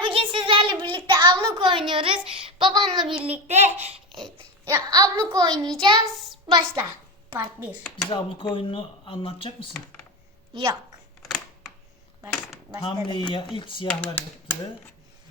Bugün sizlerle birlikte abluk oynuyoruz. Babamla birlikte e, abluk oynayacağız. Başla. Part 1. Bize abluk oyununu anlatacak mısın? Yok. Baş. Hamleyi ya, ilk siyahlar yaptı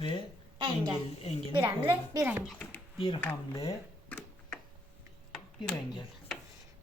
ve Engel. engel, engeli Bir hamle, koydu. bir engel. Bir hamle, bir engel.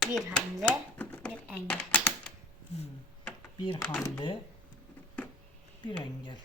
Bir hamle, bir engel. Bir hamle, bir engel.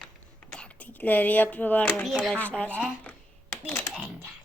Taktikleri yapıyorlar Bir arkadaşlar. hamle, bir engel.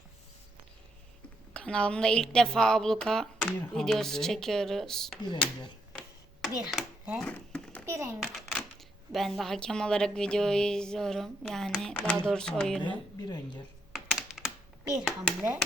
Kanalımda ilk defa abluka Bir videosu hamle. çekiyoruz. Bir engel. Bir hamle, bir engel. Ben de hakem olarak videoyu izliyorum. Yani daha Bir doğrusu hamle, oyunu. Bir engel. Bir hamle,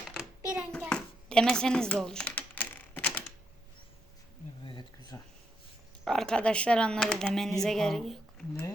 bir engel. Demeseniz de olur. Evet güzel. Arkadaşlar anladı demenize Bir gerek yok. hamle,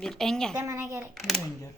Bir engel. Demene gerek. bir engel.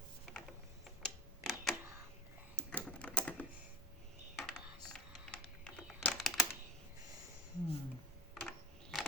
Hmm.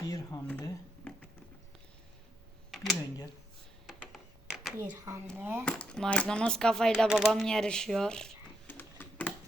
Bir hamle, bir engel. Bir hamle. Maydanoz kafayla babam yarışıyor.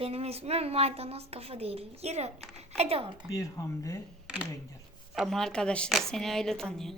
Benim ismim maydanoz kafa değil. Yürü. Hadi orada. Bir hamle, bir engel. Ama arkadaşlar seni öyle tanıyor.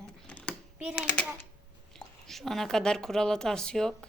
Bir engel. Şu ana kadar kural hatası yok.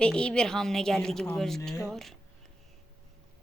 Ve iyi bir hamle geldi Bir gibi hamle. gözüküyor.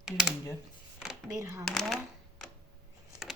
Bir engel. Bir hamle.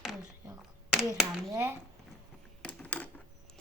Dur yok. Bir hamle.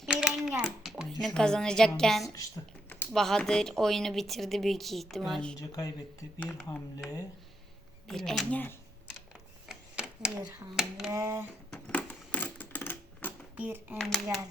Bir engel. Oyunu kazanacakken. Bahadır oyunu bitirdi büyük ihtimal. Bence kaybetti. Bir hamle. Bir engel. Bir hamle. Bir engel.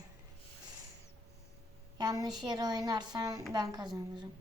Yanlış yere oynarsam ben kazanırım.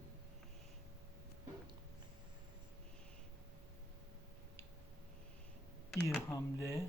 Bir hamle.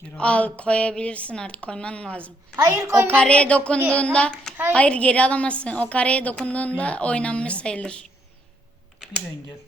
Geri Al koyabilirsin artık koyman lazım. Hayır O koymam kareye yok. dokunduğunda Hayır. hayır geri alamazsın. O kareye dokunduğunda Bir oynanmış hamle. sayılır. Bir engel.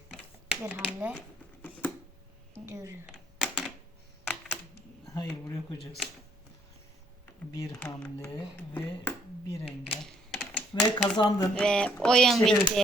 Bir hamle. Dur. Hayır buraya koyacaksın. Bir hamle ve bir engel. Ve kazandın. Ve oyun Evet. bitti.